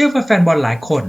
ชื่อว่าแฟนบอลหลายคน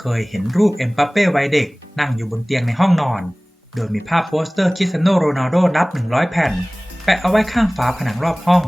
เคยเห็นรูปเอ็มบัปเป้วัยเด็ก นั่งอยู่บนเตียงในห้องนอน โดยมีภาพโปสเตอร์คริสเตียโนโรนัลโดนับ 100 แผ่น แปะเอาไว้ข้างฝาผนังรอบห้อง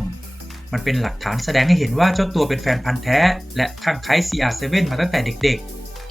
มันเป็นหลักฐานแสดงให้เห็นว่าเจ้าตัวเป็นแฟนพันธ์แท้ และข้างไคล้ CR7 มาตั้งแต่เด็ก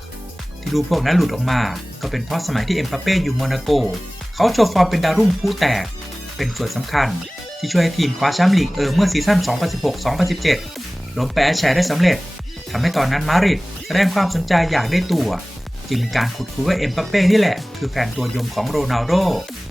ๆ ที่รูปพวกนั้นหลุดออกมา ก็เป็นเพราะสมัยที่เอ็มบัปเป้อยู่โมนาโก เขาโชว์ฟอร์มเป็นดาวรุ่งผู้แตก เป็นส่วนสำคัญ ที่ช่วยให้ทีมคว้าแชมป์ลีกเออเมื่อซีซั่น2016-2017ล้มแปะแชร์ได้สำเร็จ ทำให้ตอนนั้นมาริดแสดงความสนใจอยากได้ตัว จึงมีการขุดคุยว่าเอ็มบัปเป้นี่แหละ คือแฟนตัวยงของโรนัลโด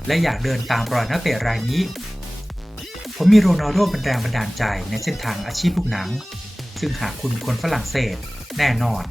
และอยากเดินตามรอยนักเตะรายนี้ ผมมีโรนัลโดเป็นแรงบันดาลใจในเส้นทางอาชีพลูกหนัง ซึ่งหากคุณเป็นคนฝรั่งเศส แน่นอน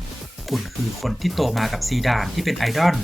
คุณคือคนที่โตมากับซีดานที่เป็นไอดอล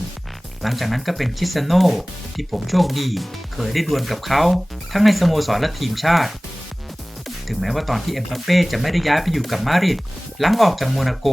หลังจากนั้นก็เป็นคิสซโนที่ผมโชคดี เคยได้ดวลกับเขา ทั้งในสโมสรและทีมชาติ ถึงแม้ว่าตอนที่เอ็มบัปเป้จะไม่ได้ย้ายไปอยู่กับมาดริดหลังออกจากโมนาโก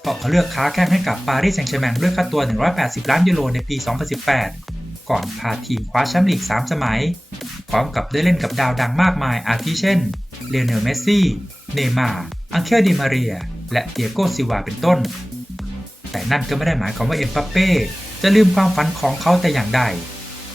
เพราะเขาเลือกค้าแข้งให้กับปารีสแซงต์แชร์แมงด้วยค่าตัว 180 ล้านยูโรในปี 2018 ก่อนพาทีมคว้าแชมป์ลีก 3 สมัย พร้อมกับได้เล่นกับดาวดังมากมาย อาทิเช่นเลโอเนลเมสซี่ เนมาร์อังเคลดิมาเรีย และเตียโกซิวาเป็นต้น แต่นั่นก็ไม่ได้หมายความว่าเอ็มบัปเป้จะลืมความฝันของเขาแต่อย่างใด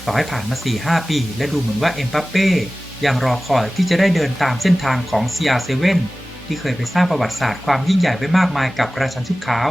ต่อให้ผ่านมา 4-5 ปี และดูเหมือนว่าเอ็มบัปเป้ ยังรอคอยที่จะได้เดินตามเส้นทางของ CR7 ที่เคยไปสร้างประวัติศาสตร์ความยิ่งใหญ่ไว้มากมายกับระชันชุดขาว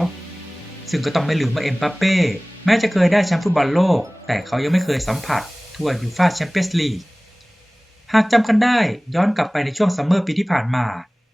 ซึ่งก็ต้องไม่ลืมว่าเอ็มบัปเป้แม้จะเคยได้แชมป์ฟุตบอลโลก แต่เขายังไม่เคยสัมผัสทั่วยูฟาแชมเปี้ยนส์ลีกหากจำกันได้ย้อนกลับไปในช่วงซัมเมอร์ปีที่ผ่านมา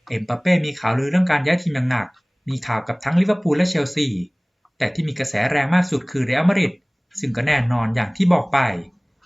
เอ็มบัปเป้มีข่าวลือเรื่องการย้ายทีมอย่างหนัก มีข่าวกับทั้งลิเวอร์พูลและเชลซีแต่ที่มีกระแสแรงมากสุดคือเรอัลมาดริดซึ่งก็แน่นอนอย่างที่บอกไป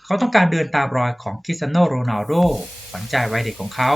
เขาต้องการเดินตามรอยของคริสเตียโนโรนัลโดฝันใจวัยเด็กของเขา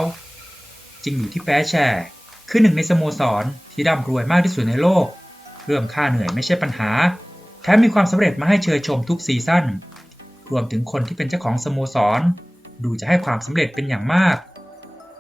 จริงอยู่ที่แปแชร์ คือหนึ่งในสโมสรที่ร่ำรวยมากที่สุดในโลก เรื่องค่าเหนื่อยไม่ใช่ปัญหา แถมมีความสำเร็จมาให้เชยชมทุกซีซั่น รวมถึงคนที่เป็นเจ้าของสโมสร ดูจะให้ความสำเร็จเป็นอย่างมาก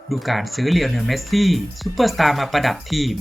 ดูการซื้อเลียวเนลเมสซี่ซูเปอร์สตาร์มาประดับทีม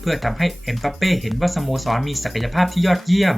เพื่อทำให้เอ็มบัปเป้เห็นว่าสโมสรมีศักยภาพที่ยอดเยี่ยม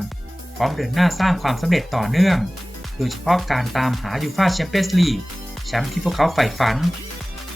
พร้อมเดินหน้าสร้างความสำเร็จต่อเนื่อง โดยเฉพาะการตามหายูฟ่าแชมเปี้ยนส์ลีกแชมป์ที่พวกเขาใฝ่ฝัน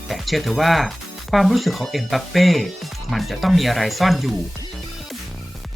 แต่เชื่อเถอะว่าความรู้สึกของเอ็มบัปเป้ มันจะต้องมีอะไรซ่อนอยู่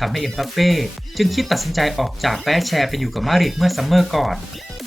ทำให้เอ็มบัปเป้จึงคิดตัดสินใจออกจากแปแชร์ไปอยู่กับมาดริดเมื่อซัมเมอร์ก่อน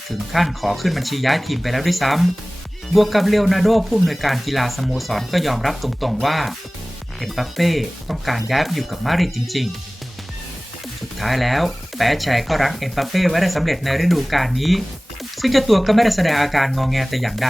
ถึงขั้นขอขึ้นบัญชีย้ายทีมไปแล้วด้วยซ้ำบวกกับเลโอนาร์โดผู้อำนวยการกีฬาสโมสรก็ยอมรับตรงๆว่าเอ็มบัปเป้ต้องการย้ายไปอยู่กับมาดริดจริง ๆ สุดท้ายแล้ว แปแชร์ก็รั้งเอ็มบัปเป้ไว้ได้สำเร็จในฤดูกาลนี้ ซึ่งเจ้าตัวก็ไม่ได้แสดงอาการงองแงแต่อย่างใด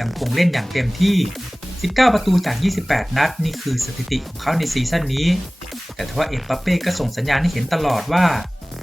ยังคงเล่นอย่างเต็มที่ 19 ประตูจาก 28 นัด นี่คือสถิติของเขาในซีซั่นนี้ แต่ทว่าเอ็มบัปเป้ก็ส่งสัญญาณให้เห็นตลอดว่า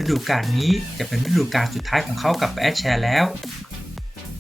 ฤดูกาลนี้จะเป็นฤดูกาลสุดท้ายของเขากับแอชแชร์แล้ว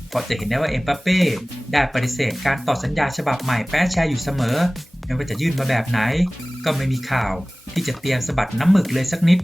เพราะจะเห็นได้ว่าเอ็มบัปเป้ได้ปฏิเสธการต่อสัญญาฉบับใหม่แปแชร์อยู่เสมอ ไม่ว่าจะยื่นมาแบบไหน ก็ไม่มีข่าวที่จะเตรียมสะบัดน้ำหมึกเลยสักนิด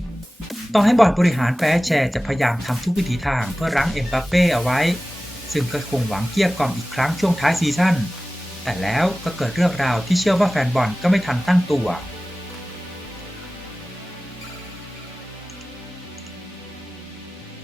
ต่อให้บอร์ดบริหารแปแชร์จะพยายามทำทุกวิถีทางเพื่อรั้งเอ็มบัปเป้เอาไว้ ซึ่งก็คงหวังเกลี้ยกล่อมอีกครั้งช่วงท้ายซีซั่น แต่แล้วก็เกิดเรื่องราวที่เชื่อว่าแฟนบอลก็ไม่ทันตั้งตัว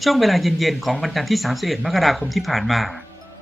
ช่วงเวลาเย็นๆของวันจันทร์ที่ 31 มกราคมที่ผ่านมา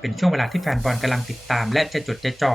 เป็นช่วงเวลาที่แฟนบอลกำลังติดตามและจะจดจะจ่อ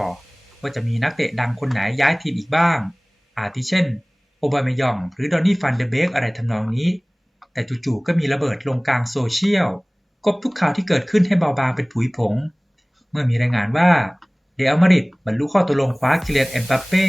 ว่าจะมีนักเตะดังคนไหนย้ายทีมอีกบ้าง อาทิเช่น โอบามายอง หรือดอนนี่ฟันเดเบกอะไรทำนองนี้ แต่จู่ๆก็มีระเบิดลงกลางโซเชียลกบทุกข่าวที่เกิดขึ้นให้เบาบางเป็นผุยผง เมื่อมีรายงานว่าเรอัลมาริดบรรลุข้อตกลงคว้าคิเลนเอ็มบัปเป้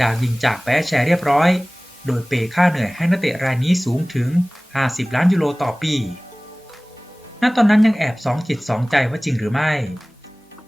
ดาวยิงจากแปะแชร์เรียบร้อย โดยเปค่าเหนื่อยให้นักเตะรายนี้สูงถึง 50 ล้านยูโรต่อปี ณ ตอนนั้นยังแอบสองจิตสองใจว่าจริงหรือไม่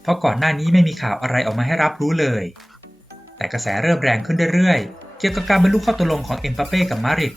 เพราะก่อนหน้านี้ไม่มีข่าวอะไรออกมาให้รับรู้เลย แต่กระแสเริ่มแรงขึ้นเรื่อย เกี่ยวกับการบรรลุข้อตกลงของเอ็มบัปเป้กับมาริด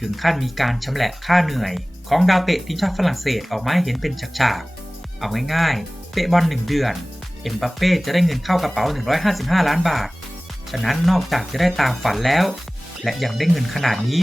ถึงขั้นมีการชำแหละค่าเหนื่อย ของดาวเตะทีมชาติฝรั่งเศสออกมาให้เห็นเป็นฉากๆ เอาง่ายๆ เตะบอล1เดือนเอ็มบัปเป้จะได้เงินเข้ากระเป๋า 155 ล้านบาท ฉะนั้นนอกจากจะได้ตามฝันแล้ว และยังได้เงินขนาดนี้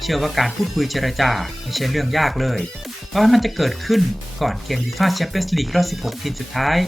เชื่อว่าการพูดคุยเจรจาไม่ใช่เรื่องยากเลยเพราะมันจะเกิดขึ้นก่อนเกมยูฟ่าแชมเปี้ยนส์ลีกรอบ 16 ทีมสุดท้าย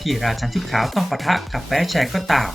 ที่ราชันชุดขาวต้องปะทะกับแปะแชร์ก็ตาม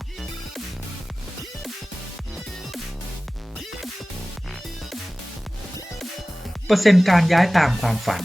เปอร์เซ็นต์การย้ายตามความฝัน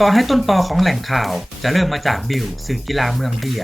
ต่อให้ต้นตอของแหล่งข่าวจะเริ่มมาจากบิลสื่อกีฬาเมืองเบีย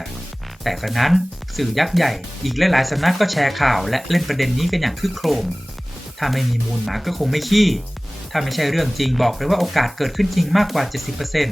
แต่กระนั้นสื่อยักษ์ใหญ่อีกหลายๆสำนักก็แชร์ข่าวและเล่นประเด็นนี้กันอย่างคึกโครม ถ้าไม่มีมูลหมาก็คงไม่ขี้ ถ้าไม่ใช่เรื่องจริงบอกเลยว่าโอกาสเกิดขึ้นจริงมากกว่า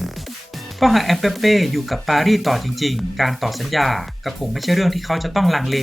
70%เพราะหากแอมเปเป้อยู่กับปารีสต่อจริง ๆ การต่อสัญญาก็คงไม่ใช่เรื่องที่เขาจะต้องลังเล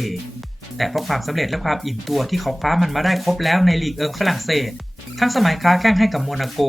แต่เพราะความสำเร็จและความอิ่มตัวที่เขาคว้ามันมาได้ครบแล้วในลีกเอิงฝรั่งเศส ทั้งสมัยค้าแข้งให้กับโมนาโก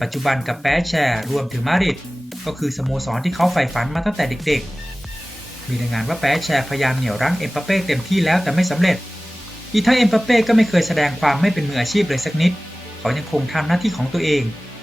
ปัจจุบันกับแปแชร์รวมถึงมาริดก็คือสโมสรที่เขาใฝ่ฝันมาตั้งแต่เด็กๆ มีรายงานว่าแปแชร์พยายามเหนี่ยวรั้งเอ็มบัปเป้เต็มที่แล้วแต่ไม่สำเร็จ อีกทั้งเอ็มบัปเป้ก็ไม่เคยแสดงความไม่เป็นมืออาชีพเลยสักนิด เขายังคงทำหน้าที่ของตัวเอง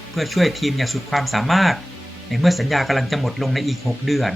เพื่อช่วยทีมอย่างสุดความสามารถ ในเมื่อสัญญากำลังจะหมดลงในอีก 6 เดือน